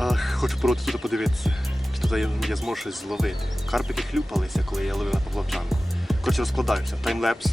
А, хочу проти тут подивитися. Чи тут я, зможу щось зловити. Карпики хлюпалися, коли я ловив на поплавчанку. Коротше, розкладаюся. Таймлепс.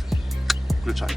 Включай.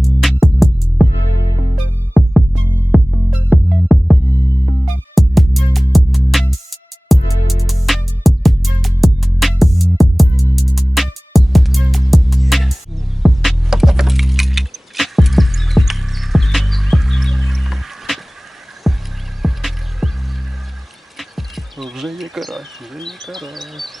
Карась, є карась.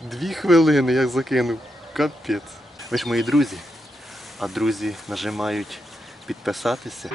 Дві хвилини як закинув. Капець. Ви ж мої друзі. А друзі нажимають підписатися.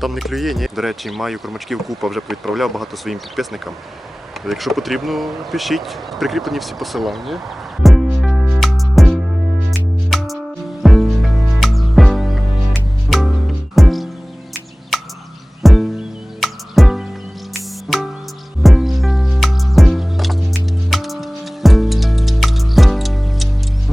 Там не клює, ні. До речі, маю кормачків купа, вже повідправляв багато своїм підписникам. Якщо потрібно, пишіть. Прикріплені всі посилання.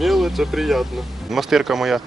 Мило, це приємно. Мастирка моя,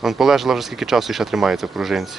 вон полежала вже скільки часу і ще тримається в пружинці.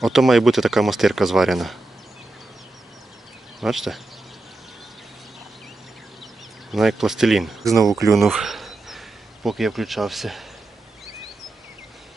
Ото має бути така мастирка зварена. Бачите? Вона як пластилін. Знову клюнув, поки я включався.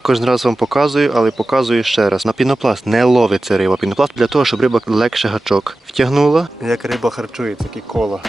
Кожен раз вам показую, але показую ще раз. На пінопласт не ловиться риба. Пінопласт для того, щоб риба легше гачок втягнула. Як риба харчується, які кола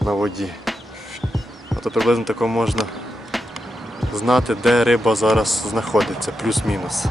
на воді. А то приблизно тако можна знати, де риба зараз знаходиться, плюс-мінус.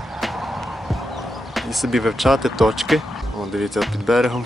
І собі вивчати точки. О, дивіться, під берегом.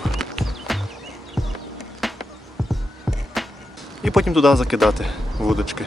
І потім туди закидати вудочки.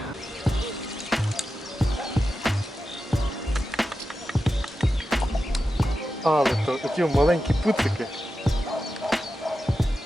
Але то такі маленькі пуцики.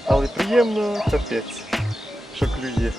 Але приємно капець, що клює.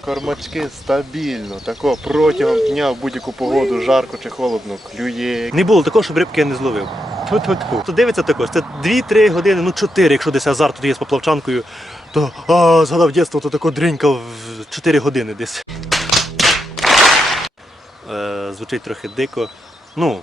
Кормачки стабільно, тако протягом дня в будь-яку погоду, жарко чи холодно, клює. Не було такого, щоб рибки я не зловив. Тьфу-тьфу-тьфу. То дивиться також, це 2-3 години, ну 4, якщо десь азарт тут є з поплавчанкою, то а, згадав дитинство, то тако дрінькав в 4 години десь. Е, звучить трохи дико. Ну,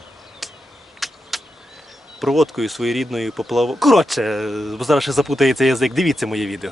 проводкою своєрідною поплаву. Коротше, бо зараз ще запутається язик, дивіться моє відео.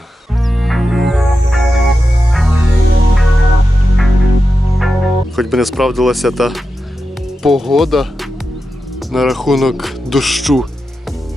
Хоч би не справдилася та погода на рахунок дощу.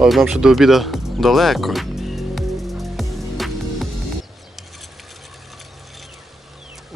Але нам ще до обіду далеко.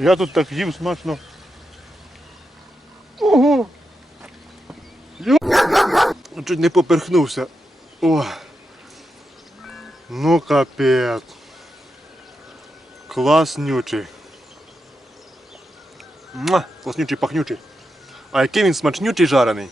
Я тут так їм смачно. Ого! Йо! Чуть не поперхнувся. О! Ну капець. Класнючий. Муа! Класнючий, пахнючий. А який він смачнючий жарений.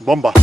Бомба.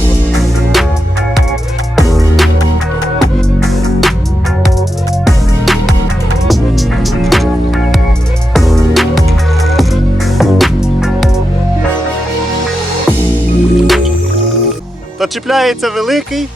Та чіпляється великий,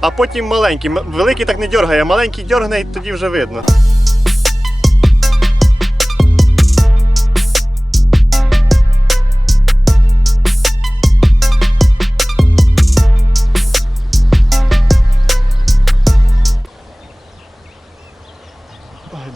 а потім маленький. Великий так не дергає, а маленький дергне і тоді вже видно.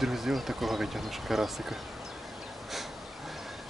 Друзі, ось такого витягну карасика.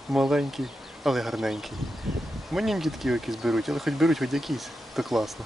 Маленький, але гарненький. Маленькі такі якісь беруть, але хоч беруть хоч якісь, то класно.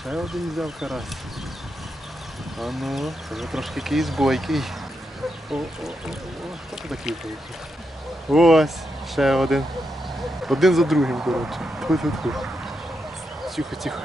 Ще один взяв карась. А ну, це вже трошки якийсь бойкий. О-о-о-о, хто тут такий бойкий? Ось, ще один. Один за другим, коротше. Тьфу-тьфу-тьфу. Тихо-тихо.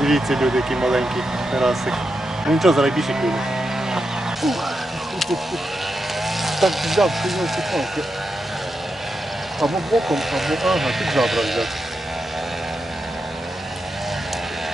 Дивіться люди, який маленький карасик. Ну нічого, зараз більше клюне. Так взяв, що його палки. Або боком, або ага, під жабра взяв.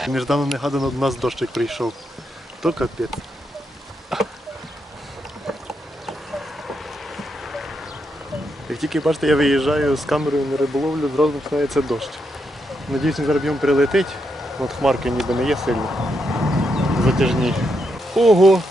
Неждано негадано до нас дощик прийшов. То капець. Як тільки бачите, я виїжджаю з камерою на риболовлю, зразу починається дощ. Надіюсь, він зараз б'єм прилетить. От хмарки ніби не є сильно. Затяжні. Ого!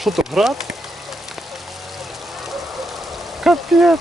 Що то, град? Капець!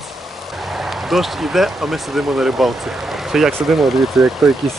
Дощ іде, а ми сидимо на рибалці. Чи як сидимо, дивіться, як то якісь.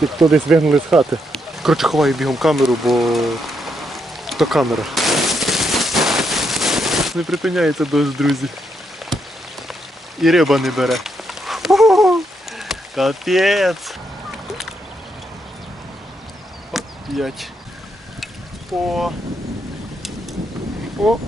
Як то десь вигнали з хати. Коротше, ховаю бігом камеру, бо то камера. Не припиняється дощ, друзі. І риба не бере. Капець! Опять. О! О, о,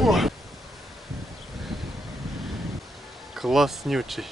о! Класнючий.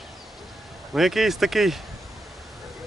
Ну якийсь такий.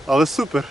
Але супер.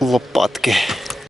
Лопатки.